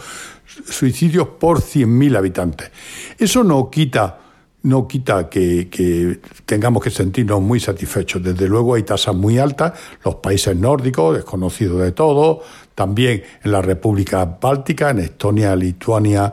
suicidios por 100.000 habitantes. Eso no quita no quita que, tengamos que sentirnos muy satisfechos. Desde luego hay tasas muy altas, los países nórdicos, desconocidos de todo, también en la República Báltica, en Estonia, Lituania,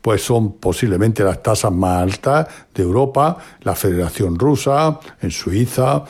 pues son posiblemente las tasas más altas de Europa, la Federación Rusa, en Suiza.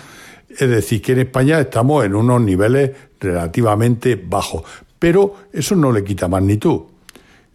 Es decir, que en España estamos en unos niveles relativamente bajos, pero eso no le quita magnitud.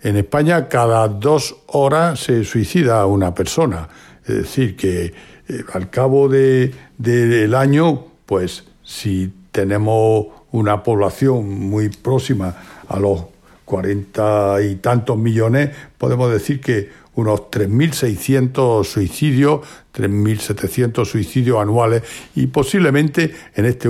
En España cada dos horas se suicida una persona. Es decir, que eh, al cabo del año, pues si tenemos una población muy próxima a los cuarenta y tantos millones, podemos decir que unos 3.600 suicidios, 3.700 suicidios anuales y posiblemente en este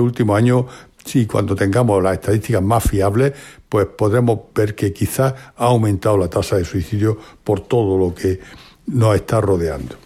último año Sí, cuando tengamos las estadísticas más fiables, pues podremos ver que quizás ha aumentado la tasa de suicidio por todo lo que nos está rodeando.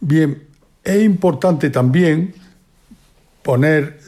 Bien, es importante también poner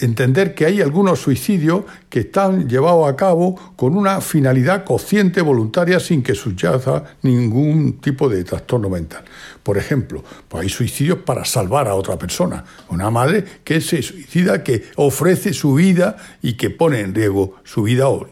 entender que hay algunos suicidios que están llevados a cabo con una finalidad consciente voluntaria sin que subyaza ningún tipo de trastorno mental. Por ejemplo, pues hay suicidios para salvar a otra persona. Una madre que se suicida, que ofrece su vida y que pone en riesgo su vida o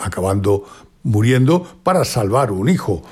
acabando muriendo para salvar un hijo.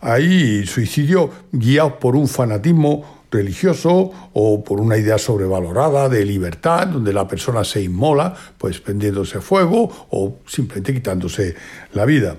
Hay suicidios guiados por un fanatismo religioso o por una idea sobrevalorada de libertad, donde la persona se inmola, pues prendiéndose fuego o simplemente quitándose la vida.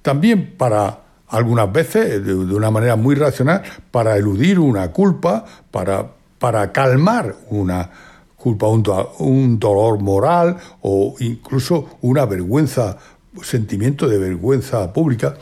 También para algunas veces, de, una manera muy racional, para eludir una culpa, para, para calmar una culpa, un, dolor moral o incluso una vergüenza, sentimiento de vergüenza pública.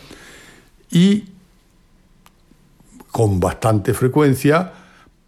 Y con bastante frecuencia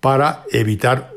para evitar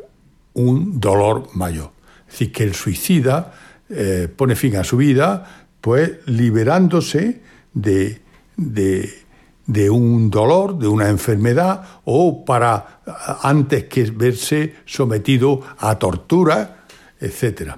un dolor mayor. Es decir, que el suicida eh, pone fin a su vida, pues liberándose de, de, un dolor, de una enfermedad, o para antes que verse sometido a tortura, etc.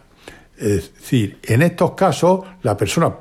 Es decir, en estos casos la persona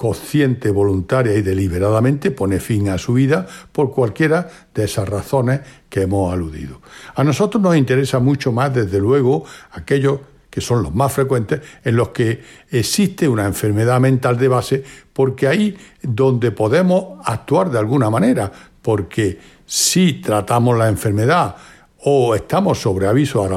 consciente, voluntaria y deliberadamente pone fin a su vida por cualquiera de esas razones que hemos aludido. A nosotros nos interesa mucho más, desde luego, aquellos que son los más frecuentes, en los que existe una enfermedad mental de base, porque ahí donde podemos actuar de alguna manera, porque si tratamos la enfermedad o estamos sobre aviso, ahora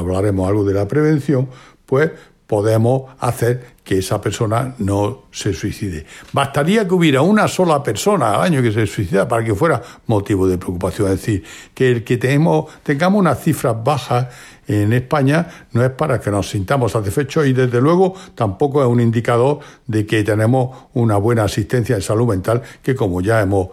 hablaremos algo de la prevención, pues podemos hacer que esa persona no se suicide. Bastaría que hubiera una sola persona al año que se suicida para que fuera motivo de preocupación. Es decir, que el que tengamos unas cifras bajas en España no es para que nos sintamos satisfechos y desde luego tampoco es un indicador de que tenemos una buena asistencia en salud mental que como ya hemos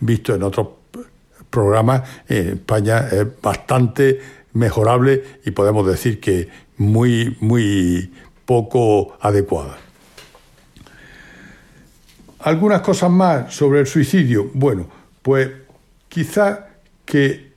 visto en otros programas, en España es bastante mejorable y podemos decir que muy, muy poco adecuada. Algunas cosas más sobre el suicidio. Bueno, pues quizá que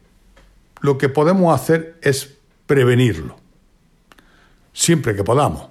lo que podemos hacer es prevenirlo, siempre que podamos.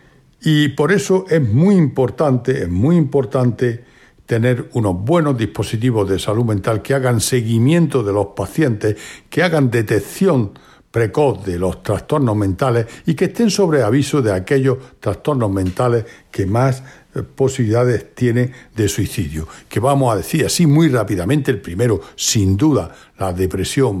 Y por eso es muy importante, es muy importante tener unos buenos dispositivos de salud mental que hagan seguimiento de los pacientes, que hagan detección precoz de los trastornos mentales y que estén sobre aviso de aquellos trastornos mentales que más eh, posibilidades tienen de suicidio. Que vamos a decir así muy rápidamente, el primero, sin duda, la depresión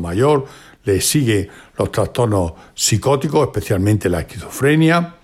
mayor, le sigue los trastornos psicóticos, especialmente la esquizofrenia,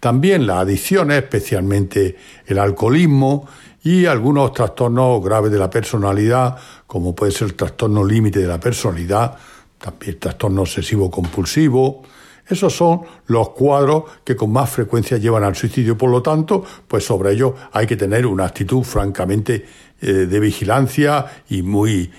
también las adicciones, especialmente el alcoholismo, y algunos trastornos graves de la personalidad, como puede ser el trastorno límite de la personalidad, también trastorno obsesivo compulsivo. Esos son los cuadros que con más frecuencia llevan al suicidio. Por lo tanto, pues sobre ello hay que tener una actitud francamente eh, de vigilancia y muy,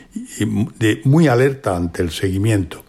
de, muy alerta ante el seguimiento.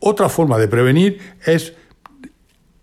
Otra forma de prevenir es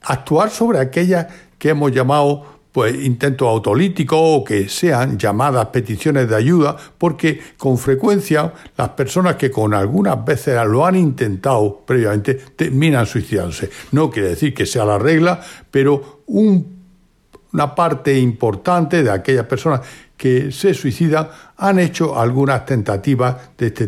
actuar sobre aquellas que hemos llamado pues intentos autolíticos o que sean llamadas peticiones de ayuda, porque con frecuencia las personas que con algunas veces lo han intentado previamente terminan suicidándose. No quiere decir que sea la regla, pero una parte importante de aquellas personas que se suicidan han hecho algunas tentativas de este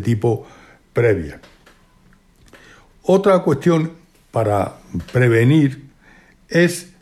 tipo previas. Otra cuestión para prevenir es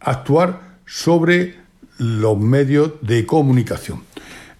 actuar sobre los medios de comunicación.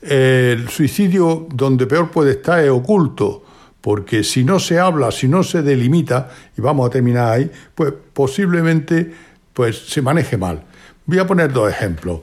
El suicidio donde peor puede estar es oculto, porque si no se habla, si no se delimita, y vamos a terminar ahí, pues posiblemente pues, se maneje mal. Voy a poner dos ejemplos.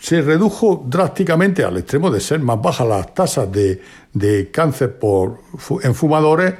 Se redujo drásticamente al extremo de ser más bajas las tasas de, de cáncer por, en fumadores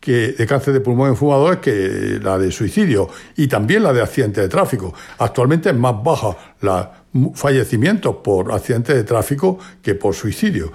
que, de cáncer de pulmón en fumadores que la de suicidio y también la de accidentes de tráfico. Actualmente es más baja la fallecimientos por accidentes de tráfico que por suicidio.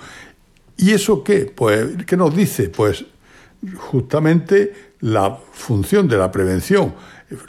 ¿Y eso qué? Pues, ¿qué nos dice? Pues justamente la función de la prevención,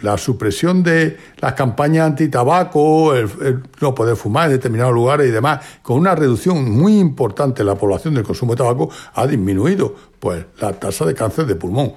la supresión de las campañas antitabaco, el, no poder fumar en determinados lugares y demás, con una reducción muy importante en la población del consumo de tabaco, ha disminuido pues, la tasa de cáncer de pulmón.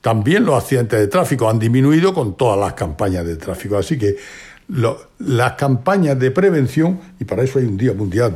También los accidentes de tráfico han disminuido con todas las campañas de tráfico. Así que las campañas de prevención, y para eso hay un Día Mundial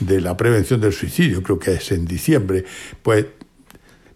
de, la Prevención del Suicidio, creo que es en diciembre, pues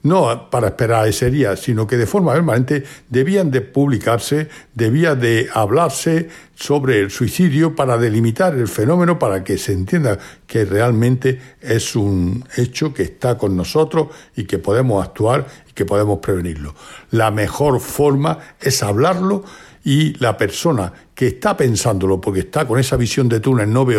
no para esperar ese día, sino que de forma permanente debían de publicarse, debía de hablarse sobre el suicidio para delimitar el fenómeno, para que se entienda que realmente es un hecho que está con nosotros y que podemos actuar y que podemos prevenirlo. La mejor forma es hablarlo y la persona que está pensándolo porque está con esa visión de túnel, no ve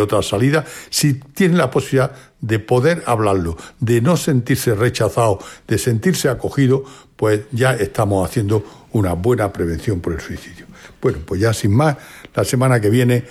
otra salida, si tiene la posibilidad de poder hablarlo, de no sentirse rechazado, de sentirse acogido, pues ya estamos haciendo una buena prevención por el suicidio. Bueno, pues ya sin más, la semana que viene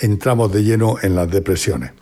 entramos de lleno en las depresiones.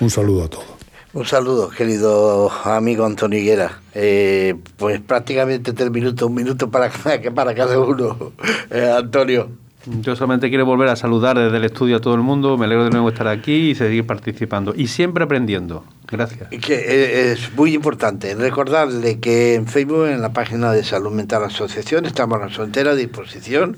Un saludo a todos. Un saludo, querido amigo Antonio Higuera. Eh, pues prácticamente tres minutos, un minuto para, para cada uno. Eh, Antonio. Yo solamente quiero volver a saludar desde el estudio a todo el mundo. Me alegro de nuevo estar aquí y seguir participando. Y siempre aprendiendo. Gracias. Que eh, es muy importante recordarle que en Facebook, en la página de Salud Mental Asociación, estamos a su entera disposición.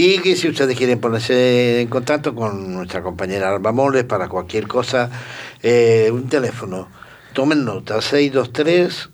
Y que si ustedes quieren ponerse en contacto con nuestra compañera Alba Moles para cualquier cosa, eh, un teléfono. Tomen nota, 623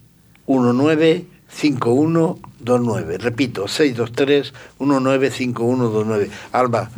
195129. Repito, 623 195129. Alba,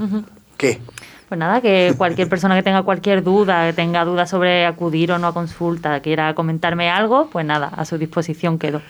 ¿qué? Pues nada, que cualquier persona que tenga cualquier duda, que tenga dudas sobre acudir o no a consulta, quiera comentarme algo, pues nada, a su disposición quedo.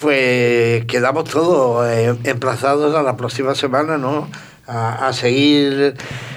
Pues quedamos todos eh, emplazados a la próxima semana, ¿no? A, seguir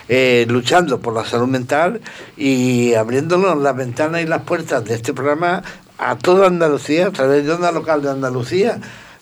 eh, luchando por la salud mental y abriéndonos las ventanas y las puertas de este programa a toda Andalucía, a través de Onda Local de Andalucía,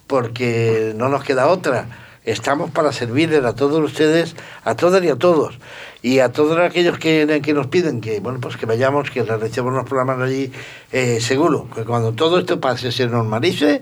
porque no nos queda otra. Estamos para servirles a todos ustedes, a todas y a todos y a todos aquellos que, que, nos piden que bueno pues que vayamos, que realicemos los programas allí, eh, seguro que cuando todo esto pase, se normalice,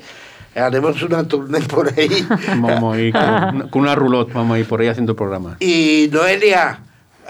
haremos una tournée por ahí. Vamos a ir con, una roulotte, vamos a ir por ahí haciendo programas. Y Noelia,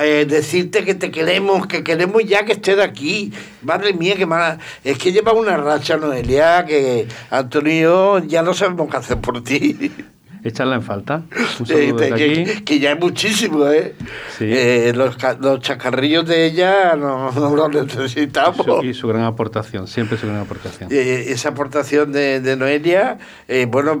eh, decirte que te queremos, que queremos ya que estés aquí. Madre mía, que mala. Es que lleva una racha, Noelia, que Antonio ya no sabemos qué hacer por ti echarla en falta. que, ya es muchísimo, ¿eh? eh los, los, chacarrillos de ella no, los necesitamos. y su gran aportación, siempre su gran aportación. esa aportación de, de Noelia, eh, bueno,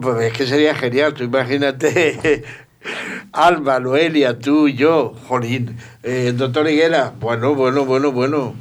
pues es que sería genial. Tú imagínate. Alba, Noelia, tú, yo, Jolín, eh, doctor Higuera, bueno, bueno, bueno, bueno.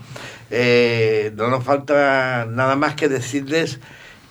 no nos falta nada más que decirles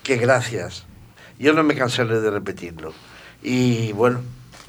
que gracias. Yo no me cansaré de repetirlo. Y bueno,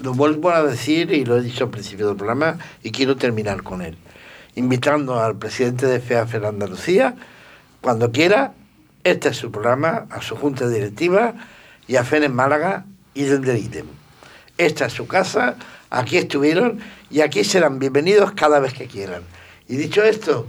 lo vuelvo a decir y lo he dicho al principio del programa y quiero terminar con él. Invitando al presidente de FEAF en Andalucía, cuando quiera, este es su programa, a su junta directiva y a FEN en Málaga y del ítem. Esta es su casa, aquí estuvieron y aquí serán bienvenidos cada vez que quieran. Y dicho esto,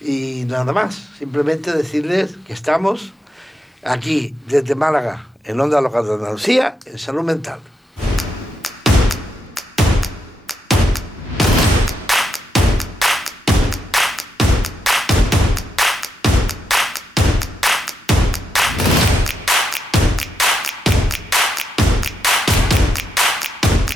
y nada más, simplemente decirles que estamos aquí desde Málaga en Onda Local de Andalucía, en salud mental.